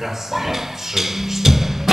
Raz, dwa, trzy, cztery.